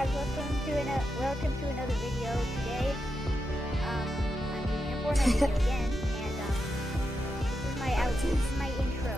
guys, welcome to an, welcome to another video today. Um, I'm here for another video again, and um, this is my out, this is my intro.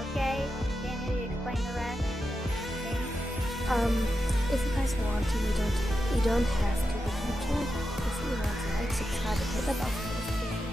Okay, can you explain the rest? Okay. Um, if you guys want to, you don't you don't have to, but you can if you want to like, subscribe, and hit the bell notification.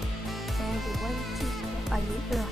And when people, I mean, uh,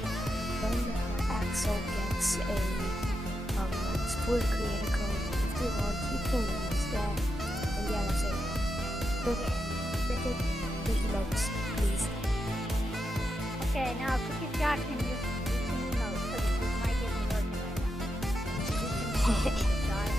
when Axel gets a um sport creator code, if you want, you can use that. And yeah, that's it. Cricket, cricket, the emotes, please. Okay, now Cookie Shot can do some because this mic isn't working right now. Do some Cookie Shot.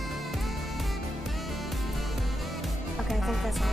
Okay, I think that's all.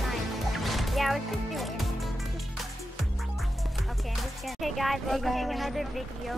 Nice. Yeah, I was just doing it. Okay, I'm just gonna. Hey guys, welcome to guys. another video.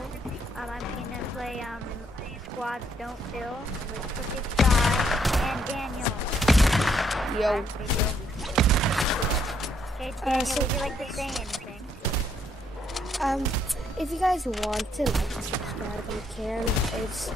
Um, I'm gonna play um Squads Don't Fill with Crooked and Daniel. Yo. Okay, Daniel, so- would you like to say anything? Um, if you guys want to like and subscribe, you can. It's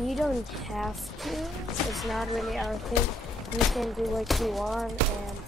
you don't have to. It's not really our thing. You can do what you want, and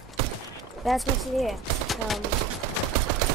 that's what it is. Um,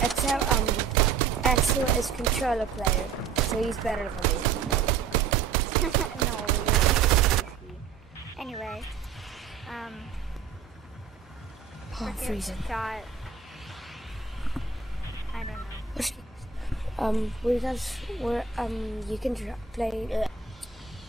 except um, Axel is controller player, so he's better than me. No. Anyway, um, Oh, freezing. Shot. I don't know. Um, we can where um you can play. Uh,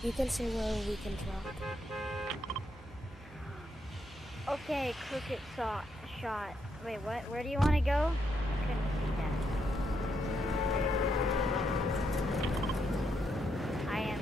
you can say where we can drop. Okay, crooked saw shot. Wait, what? Where do you want to go? I couldn't see that. I am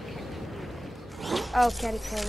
confused. Oh, catty corner.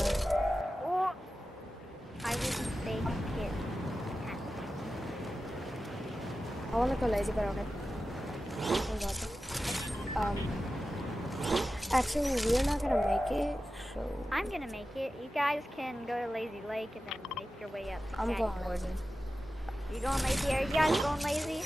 Oh, I was fake hit. I wanna go lazy, but okay. Um, actually, we're not gonna make it, so I'm gonna make it. You guys can go to Lazy Lake and then make your way up. To I'm going lazy. You going lazy? Are you guys going lazy?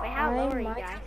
Wait, how low I are you guys?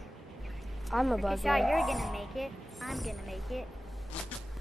I'm above you, you're gonna make it. I'm gonna make it.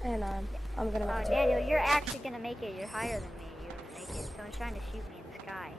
And I'm I'm gonna Oh, make it. Daniel, you're actually gonna make it. You're higher than me. You're gonna make it. Someone's trying to shoot me in the sky.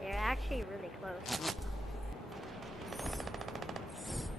They're actually really close.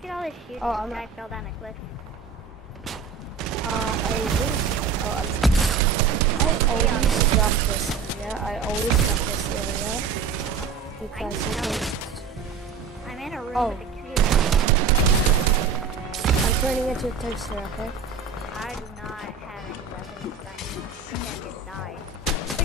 Look at all this shooting. Oh, I'm guy not- fell down a cliff. Uh, I really, oh, I'm, I always drop this area. I always drop this area because know. can. I'm in a room Oh. with a computer. I'm turning into a toaster, okay?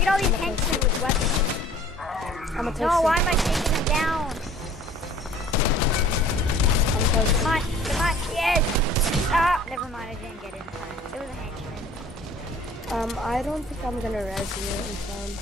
All these henchmen with weapons. I'm a. No, why am I taking them down? I'm toaster. Come on, come on, yes! Ah, never mind, I didn't get in time. It was a henchman. Um, I don't think I'm gonna res you in time.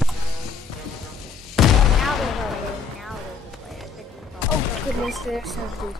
Now there's a player. Now there's a player. It's a default. Oh goodness, there's some dude.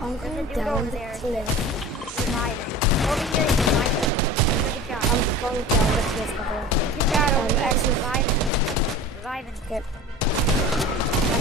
I'm going down the there. cliff. Over here, he's. Good job. I'm going down the cliff level. Good um, actually- Reviving. Reviving. Okay.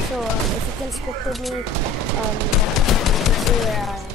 So, um, if you can stick with me, um, see where I am.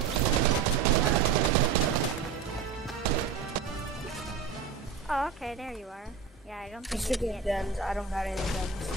Oh, okay, there you are. Yeah, I don't think you can get get guns, I don't got any guns.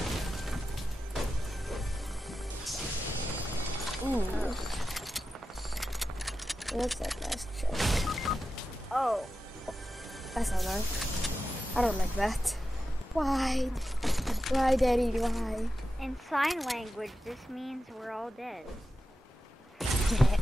Ooh. What's that last chest? Oh, That's not nice. I don't like that. Why? Why, Daddy? Why? in sign language, this means we're all dead.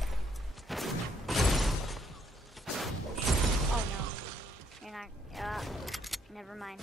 Oh no. You're not. Uh, never mind.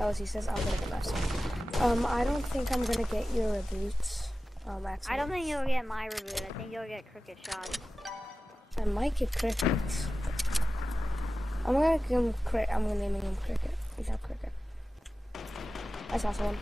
Oh, he says I'm gonna get last one. Um, I don't think I'm gonna get your boots. Um, actually, I don't think you'll get my reboot. I think you'll get crooked shots. I might get crickets. I'm gonna give him crit. I'm gonna name him cricket. He's not cricket. I saw someone.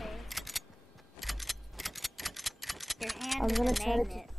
Your hand I'm is gonna a try to magnet.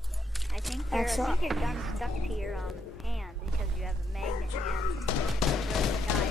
I think your I think your gun's stuck to your um hand because you have a magnet hand. There's a guy.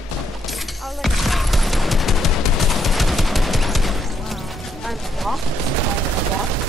Oh look at that. Wow. I'm blocked. I'm blocked.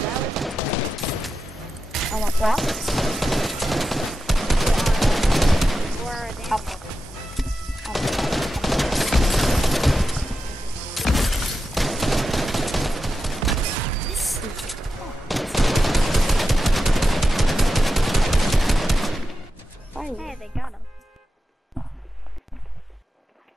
That was I'm blocked.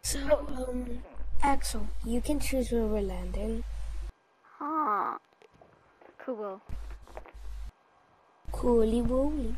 So, um, Axel, you can choose where we're landing. Huh. Cool. Cooly woolly.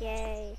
Yay.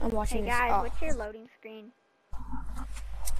I'm watching Hey this. guys, oh, what's your loading screen?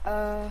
Uh,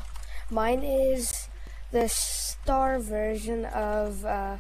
mine is the star version of uh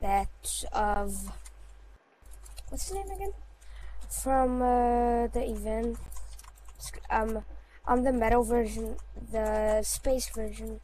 that of what's the name again? From uh the event. Um, I'm the metal version, the space version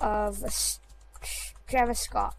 of Travis Scott.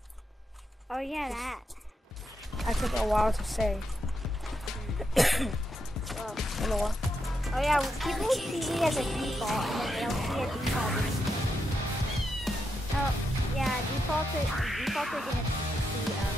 Oh yeah, that. I took a while to say. Well, know what? oh yeah, people see me as a default, and then they'll see a default. Oh, yeah, default is, default are gonna see um,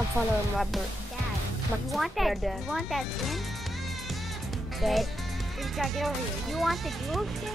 I'm following my bird. Dad, My you want that? dead. You want that skin? Dead. You gotta get over here. You want the dual skin?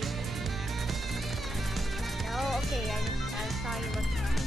No, okay, I, I saw you looking at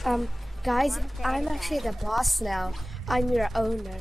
it. Um, guys, I'm actually the boss now. I'm your owner.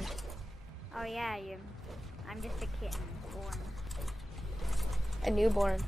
Oh yeah, you. I'm just a kitten born. A newborn.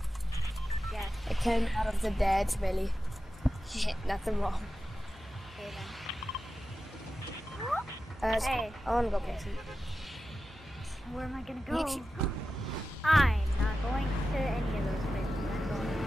Yes. I came out of the dad's belly. Nothing wrong. Uh, Hey. I wanna go play some. Where am I gonna go? I'm not going to any of those places. I'm going to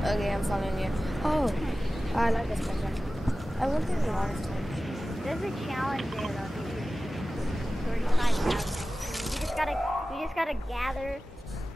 bar. Okay, I'm following you. Oh, I like this place. I went a lot of times. There's a challenge there though. Thirty-five thousand. You just gotta, you just gotta gather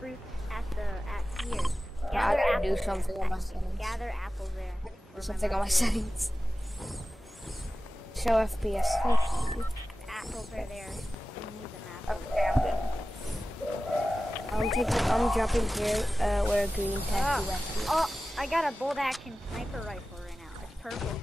fruits at the at here. I gotta apples. do something on my settings. Gather apples there. Do something on my settings. Show FPS. Apples are there. You need them apples. Okay, I'm good. I'm taking. I'm jumping here uh, where green tattoo Oh. is. oh, I got a bolt action sniper rifle right now. It's purple.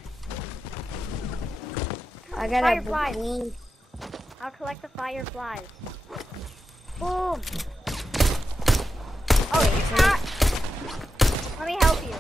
I got Fireflies. a green. I'll collect the fireflies. Boom! Oh, you so- got... Let me help you.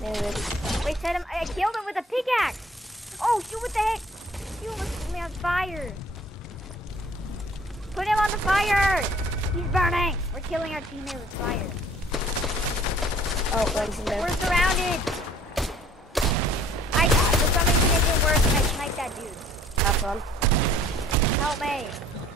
Maybe. Wait, set him. I killed him with a pickaxe. Oh, shoot! What the heck? You almost set me on fire. Put him on the fire. He's burning. We're killing our teammate with fire. Oh, in there. We're surrounded. I for some reason it didn't work, and I sniped that dude. Have fun. Help me.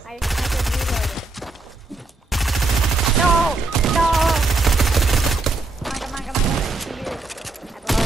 I sniped reloaded. No! No! Come on, come on, come on. come on.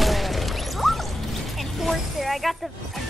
Oh, Enforcer, I got the uh,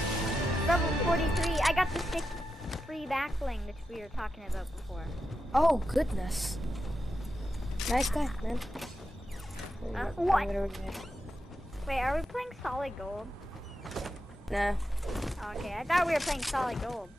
level 43. I got the six free back bling that we were talking about before. oh goodness. Nice guy, man. Uh, what? gonna remove it. Wait, are we playing solid gold? Nah. Okay, I thought we were playing solid gold.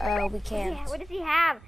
Uh, we What, does he can't. ha- what does he have?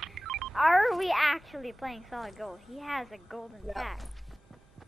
Are we actually playing solid gold? He has a golden Yeah. pack.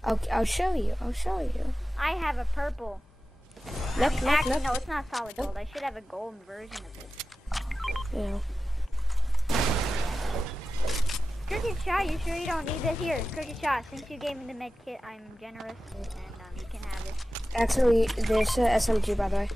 I'll, I'll show you. I'll show you. I have a purple. Look, I mean, look, actually, look. no, it's not solid gold. I should have a golden version of it. Know. Crooked shot, you sure you don't need this? Here, crooked shot. Since you gave me the med kit, I'm generous, and um, you can have it. Actually, there's a SMG by the way.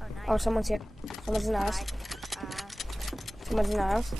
Oh, nice. Oh, someone's here. Someone's in the house. Uh, Someone's in the house.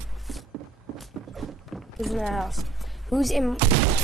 Who's in the house? Who's in?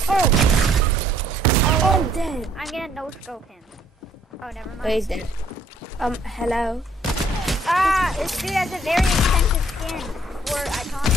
Oh! Oh, I'm dead. I'm gonna no scope him. Oh, never mind. Oh, he's dead. Um, hello. Ah, this dude has a very expensive skin for iconic.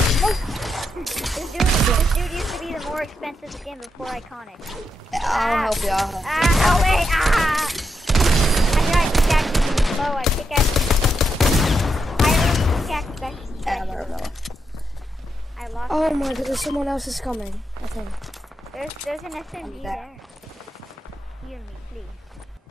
this dude, this dude used to be the more expensive skin before iconic. I'll help you. I'll help. Ah, help me! Ah! I tried to pickaxe him slow. I pickaxed. I really pickaxe special. I don't know. I lost. Oh my goodness, someone else is coming. I think. There's there's an SMG back. there. Hear me, please.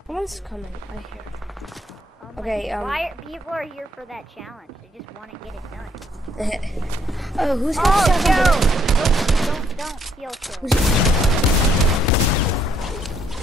Someone's coming. I hear. Oh Okay, um- Why people are here for that challenge? They just want to get it done. oh, who's got Oh, shotgun no! bullets? Don't, don't, don't feel. Who's,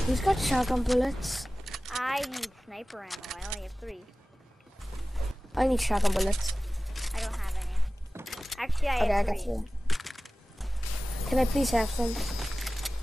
who's got shotgun bullets? I need sniper ammo. I only have three. I need shotgun bullets. I don't have any. Actually, I Okay, I have got three. you. Can I please have some?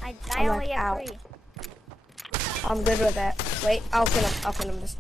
I, I'm only like, have ow. three. I'm good with that. Wait, I'll kill him. I'll kill him. Just.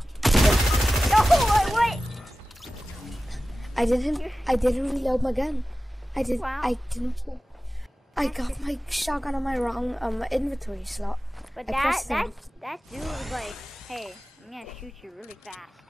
No, what? what? I didn't. I didn't reload my gun. I did. Wow. I didn't. I got my shotgun on my wrong um inventory slot. But I that that that dude was like, hey, I'm gonna shoot you really fast.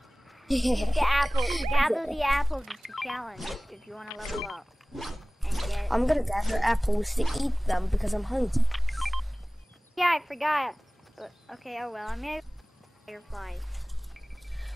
Yeah. The apple, gather the apples is the challenge if you want to level up and get. I'm gonna gather apples to eat them because I'm hungry. yeah, I forgot. But, okay, oh well, I'm gonna fireflies.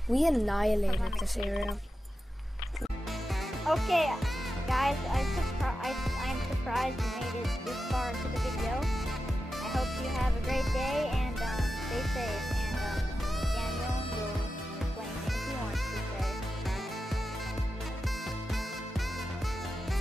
We annihilated this area. Okay, guys, I'm surprised. I'm surprised you made it this far into the video. I hope you have a great day and um, stay safe. And um, Daniel will explain things he wants to say.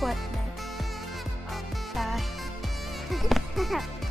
What? Um, Bye.